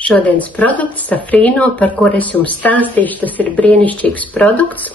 Šodienas produkts Safrīno, par kur es jums stāstīšu, tas ir brīnišķīgs produkts,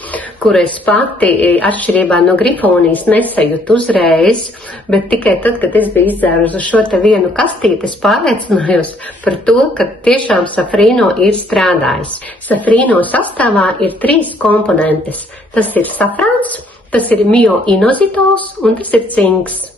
kuru es pati atšķirībā no grifonijas nesajūtu uzreiz, bet tikai tad, kad es biju izdzērusi šo te vienu kastīti, es pārliecinājos par to, ka tiešām Safrīno ir strādājis. Safrīno sastāvā ir trīs komponentes. Tas ir safrāns, tas ir mioinozitols un tas ir cinks.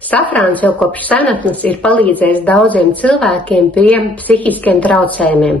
Safrāns jau kopš senatnes ir palīdzējis daudziem cilvēkiem pie psihiskiem traucējumiem.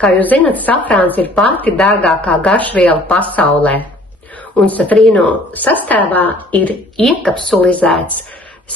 Kā jūs zinat, safrāns ir pati dārgākā garšviela pasaulē. Un safrīno sastāvā ir iekapsulizēts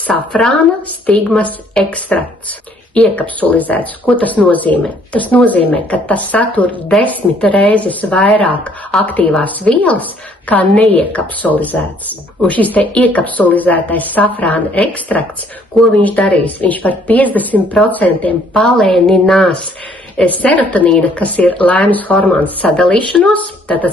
safrāna stigmas ekstrakts iekapsulizēts. Ko tas nozīmē? Tas nozīmē, ka tas satur desmit reizes vairāk aktīvās vielas kā neiekapsulizēts. Un šis te iekapsulizētais safrāna ekstrakts, ko viņš darīs? Viņš par 50% palēninās serotonīna, kas ir laimes hormons sadalīšanos, tātad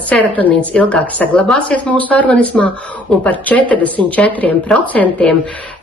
serotonīns ilgāk saglabāsies mūsu organismā un par 44% e,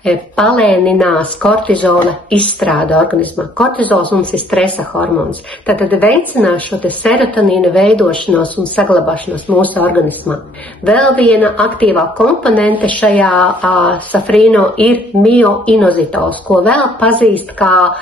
palēninās kortizola izstrāde organismā. Kortizols mums ir stresa hormons. Tātad veicinās šo te serotonīna veidošanos un saglabāšanos mūsu organismā. Vēl viena aktīvā komponente šajā a, safrīno ir mioinozitols, ko vēl pazīst kā a,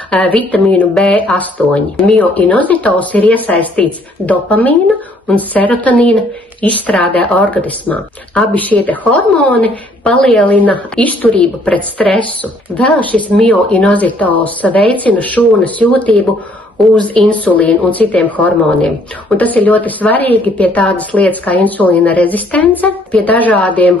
vitamīnu B8 mioinozitols ir iesaistīts dopamīna un serotonīna izstrādē organismā. Abi šie hormoni palielina izturību pret stresu. Vēl šis mioinozitols veicina šūnas jūtību uz insulīnu un citiem hormoniem. Un tas ir ļoti svarīgi pie tādas lietas kā insulīna rezistence, pie dažādiem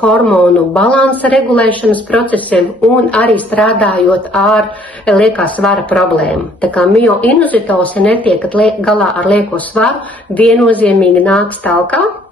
hormonu balansa regulēšanas procesiem un arī strādājot ar liekā svara problēmu. Tā kā mioinuzitols, ja netiekat galā ar lieko svaru, viennozīmīgi nāks talkā,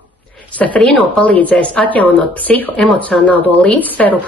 Safrīno palīdzēs atjaunot psihoemocionālo līdzsveru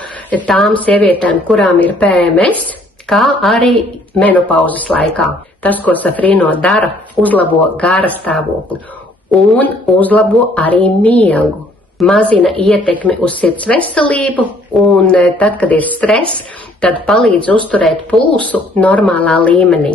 tām sievietēm, kurām ir PMS, kā arī menopauzes laikā. Tas, ko safrīno dara, uzlabo gara stāvokli un uzlabo arī miegu. Mazina ietekmi uz sirds veselību, un e, tad, kad ir stress, tad palīdz uzturēt pulsu normālā līmenī.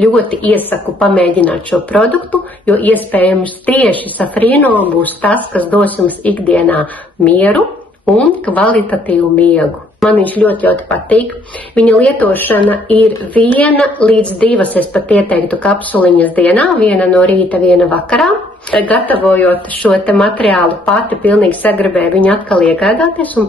Ļoti iesaku pamēģināt šo produktu, jo iespējams tieši safrīno būs tas, kas dos jums ikdienā mieru un kvalitatīvu miegu. Man viņš ļoti, ļoti patīk. Viņa lietošana ir viena līdz divas, es pat ieteiktu, kapsuliņas dienā, viena no rīta, viena vakarā. Gatavojot šo te materiālu pati pilnīgi sagribēju viņu atkal iegādāties un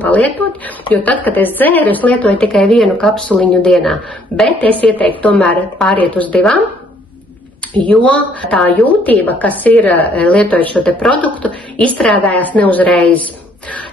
palietot, jo tad, kad es dzēru, es lietoju tikai vienu kapsuliņu dienā, bet es ieteiktu tomēr pāriet uz divām, jo tā jūtība, kas ir eh, lietojot šo te produktu, izstrādājās neuzreiz.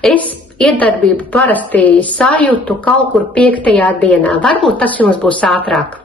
Es iedarbību parasti sajūtu kaut kur piektajā dienā. Varbūt tas jums būs ātrāk.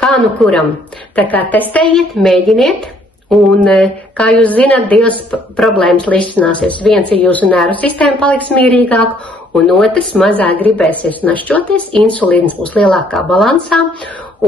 Kā nu kuram? Tā kā testējiet, mēģiniet. Un, e, kā jūs zināt, divas problēmas risināsies. Viens ir jūsu nervu sistēma paliks mierīgāk, un otrs mazāk gribēsies našķoties, insulīns būs lielākā balansā,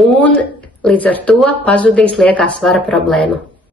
un līdz ar to pazudīs liekā svara problēma.